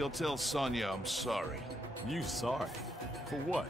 You'll tell Sonya I'm sorry. You sorry? For what?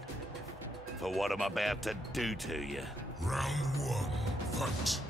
For what I'm about to do to you. Round one, fight.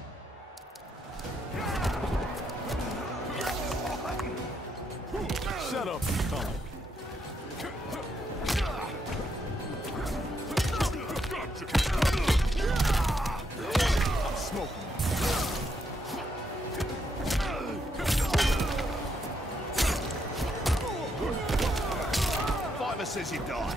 Says you die.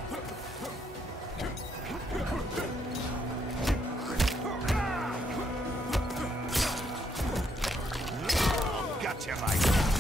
Gotcha, mate.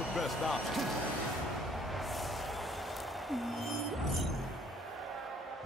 Your best option.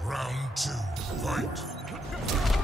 Round two, fight.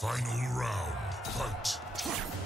Final round, fight!